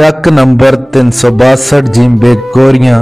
ਚੱਕ ਨੰਬਰ 362 ਜਿੰਬੇ ਕੋਰੀਆਂ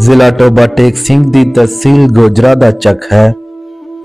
ਜ਼ਿਲ੍ਹਾ ਟੋਬਾ ਟੇਕ ਸਿੰਘ ਦੀ ਤਹਿਸੀਲ ਗੋਜਰਾ ਦਾ ਚੱਕ ਹੈ।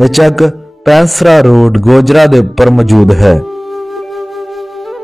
ਇਹ ਚੱਕ ਪੈਂਸਰਾ ਰੋਡ ਗੋਜਰਾ ਦੇ ਉੱਪਰ ਮੌਜੂਦ ਹੈ।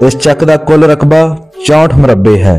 ਇਸ ਚੱਕ ਦਾ ਕੁੱਲ ਰਕਬਾ 64 ਮਰਬੇ ਹੈ।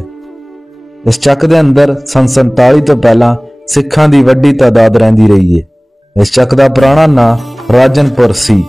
ਇਸ ਚੱਕ ਦੇ ਅੰਦਰ ਸੰਨ 47 ਤੋਂ ਪਹਿਲਾਂ ਸਿੱਖਾਂ ਦੀ ਵੱਡੀ ਤਾਦਾਦ ਰਹਿੰਦੀ ਰਹੀ ਹੈ ਇਸ ਚੱਕ ਦਾ ਪੁਰਾਣਾ ਨਾਂ ਰਾਜਨਪੁਰ ਸੀ।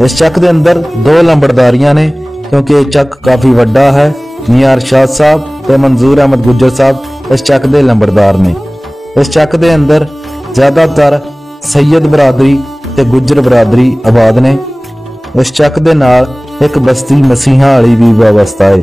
ਇਸ ਚੱਕ ਦੇ ਅੰਦਰ ਦੋ ਲੰਬੜਦਾਰੀਆਂ ਨੇ, ਕਿਉਂਕਿ ਇਹ ਚੱਕ ਕਾਫੀ ਵੱਡਾ ਹੈ ਮੀਆਂ ਅਰਸ਼ਾਦ ਸਾਹਿਬ ਤੇ ਮਨਜ਼ੂਰ ਅਹਿਮਦ ਗੁੱਜਰ ਸਾਹਿਬ ਇਸ ਚੱਕ ਦੇ ਲੰਬੜਦਾਰ ਨੇ। ਇਸ ਚੱਕ ਦੇ ਅੰਦਰ ਜ਼ਿਆਦਾਤਰ ਸੈਯਦ ਬਰਾਦਰੀ ਤੇ ਗੁੱਜਰ ਬਰਾਦਰੀ ਆਬਾਦ ਨੇ। ਇਸ ਚੱਕ ਦੇ ਨਾਲ ਇੱਕ ਬਸਤੀ ਮਸੀਹਾ ਵਾਲੀ ਵੀ ਵਿਵਸਥਾ ਹੈ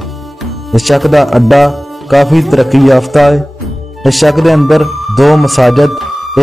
ਇਸ ਚੱਕ ਦਾ ਅੱਡਾ ਕਾਫੀ ਤਰੱਕੀ ਯਾਫਤਾ ਹੈ ਇਸ ਚੱਕ ਦੇ ਅੰਦਰ ਦੋ ਮਸਾਜਦ,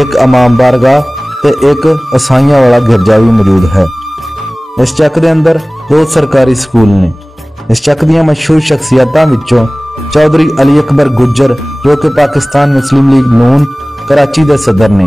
ਇੱਕ ਇਮਾਮ ਬਾਰਗਾਹ ਤੇ ਇੱਕ ਅਸਾਈਆਂ ਵਾਲਾ ਗਿਰਜਾ ਵੀ ਮੌਜੂਦ ਹੈ। ਇਸ ਚੱਕ ਦੇ ਅੰਦਰ ਦੋ ਸਰਕਾਰੀ ਸਕੂਲ ਨੇ। ਇਸ ਚੱਕ ਦੀਆਂ ਮਸ਼ਹੂਰ ਸ਼ਖਸੀਅਤਾਂ ਵਿੱਚੋਂ ਚੌਧਰੀ ਅਲੀ ਅਕਬਰ ਗੁੱਜਰ, ਜੋ ਕਿ ਪਾਕਿਸਤਾਨ ਮੁਸਲਿਮ ਲੀਗ ਨੂਨ, ਕਰਾਚੀ ਦੇ ਸਦਰ ਨੇ।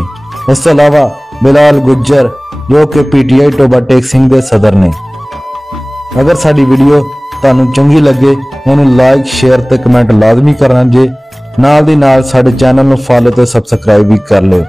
ਇਸ ਤੋਂ ਇਲਾਵਾ ਬਿਲਾਲ ਗੁੱਜਰ, ਜੋ ਕਿ ਪੀਟੀਆਈ ਟੋਬਾ ਟੇਕ ਸਿੰਘ ਦੇ ਸਦਰ ਨੇ। ਅਗਰ ਸਾਡੀ ਵੀਡੀਓ ਤੁਹਾਨੂੰ ਚੰਗੀ ਲੱਗੇ, ਇਹਨੂੰ ਲਾਈਕ ਸ਼ੇਅਰ ਤੇ ਕਮੈਂਟ ਲਾਜ਼ਮੀ ਕਰਨਾ ਜੇ, ਨਾਲ ਦੀ ਨਾਲ ਸਾਡੇ ਚੈਨਲ ਨੂੰ ਫਾਲੋ ਤੇ ਸਬਸਕ੍ਰਾਈਬ ਵੀ ਕਰ ਲਿਓ।